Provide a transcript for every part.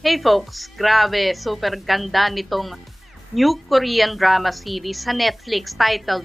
Hey folks, grabe, super ganda nitong new Korean drama series sa Netflix titled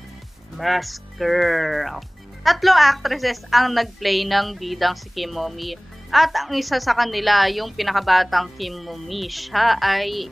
Mask Girl. Tatlong actresses ang nagplay ng bidang si Kim Momi at ang isa sa kanila, yung pinakabatang Kim Momi, siya ay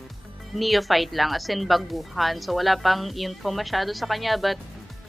neophyte lang, as in baguhan. So wala pang info masyado sa kanya but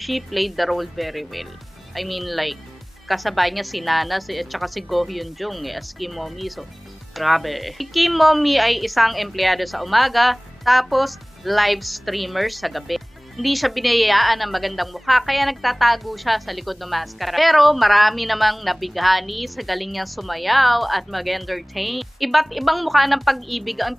she played the role very well. I mean like, kasabay niya si Nana si, at saka si Go Hyun Jung eh, as Kim Momi. So Grabe. Si Kim Mommy ay isang empleyado sa umaga, tapos live streamer sa gabi. Hindi siya binayaan ng magandang mukha, kaya nagtatago siya sa likod ng maskara. Pero marami namang nabighani sa galing niyang sumayaw at mag-entertain. Iba't ibang mukha ng pag-ibig ang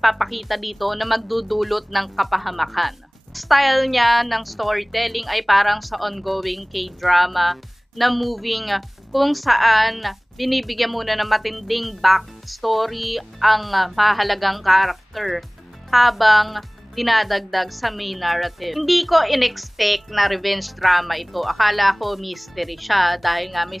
papakita dito na magdudulot ng kapahamakan. Style niya ng storytelling ay parang sa ongoing K-drama na moving kung saan binibigyan muna ng matinding backstory ang uh, mahalagang character habang dinadagdag sa main narrative. Hindi ko in-expect na revenge drama ito. Akala ko mystery siya dahil nga may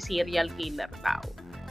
serial killer daw.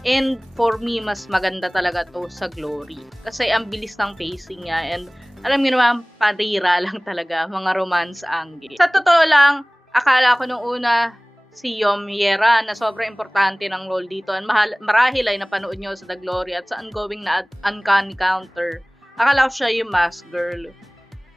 And for me, mas maganda talaga to sa Glory. Kasi ang bilis ng pacing niya and alam niyo naman, padira lang talaga, mga romance angle. Sa totoo lang, akala ko nung una, si Yom Yera na sobrang importante ng role dito. And mahal, marahil ay napanood nyo sa The Glory at sa ongoing na Uncanny Counter. Akala ko siya yung mask girl.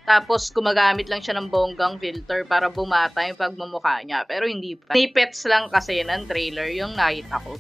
Tapos, gumagamit lang siya ng bonggang filter para bumata yung pagmumukha niya. Pero hindi pa. Snippets lang kasi ng trailer yung nakita ko.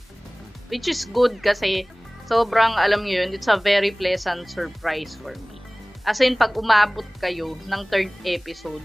Which is good kasi sobrang, alam nyo yun, it's a very pleasant surprise for me. As in, pag umabot kayo ng third episode,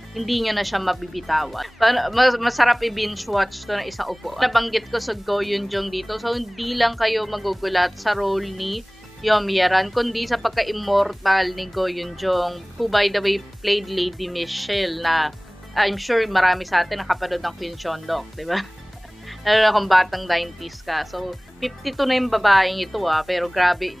hindi nyo na siya mabibitawan. Mas, masarap i-binge watch to ng isang upo. Nabanggit ko sa Go Yun Jong dito, so hindi lang kayo magugulat sa role ni Yom Yaran, kundi sa pagka-immortal ni Go Yun Jong, who by the way played Lady Michelle na I'm sure marami sa atin nakapanood ng Queen Shondok, di ba? Lalo na kung batang 90s ka. So, 52 na yung babaeng ito ah, pero grabe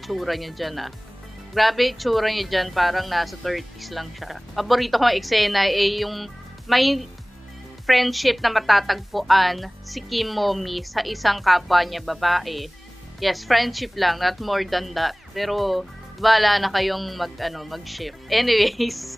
itsura niya dyan ah. Grabe, tsura niya dyan, parang nasa 30s lang siya. Paborito kong eksena ay yung may friendship na matatagpuan si Kim Momi sa isang kapwa niya babae. Yes, friendship lang, not more than that. Pero, wala na kayong mag, ano, mag-ship. Anyways,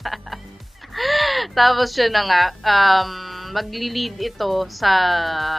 tapos siya na nga, um, magli-lead ito sa,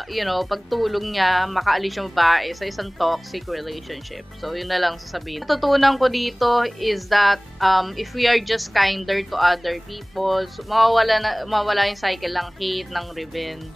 you know, pagtulong niya makaalis yung babae sa isang toxic relationship. So, yun na lang sasabihin. Natutunan ko dito is that um, if we are just kinder to other people, so, mawawala, na, mawawala yung cycle ng hate, ng revenge.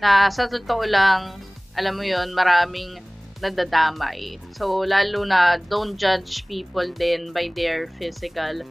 Na sa totoo lang, alam mo yun, maraming nadadamay. So, lalo na don't judge people din by their physical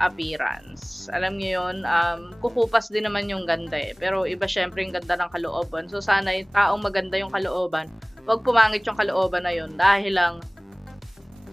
appearance. Alam niyo yun, um, kukupas din naman yung ganda eh. Pero iba syempre yung ganda ng kalooban. So sana yung taong maganda yung kalooban, wag pumangit yung kalooban na yun dahil lang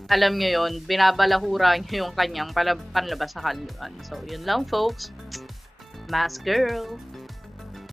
alam niyo yon binabalahura niyo yung kanyang panlabas sa kaluan. So, yun lang folks. Mask Girl.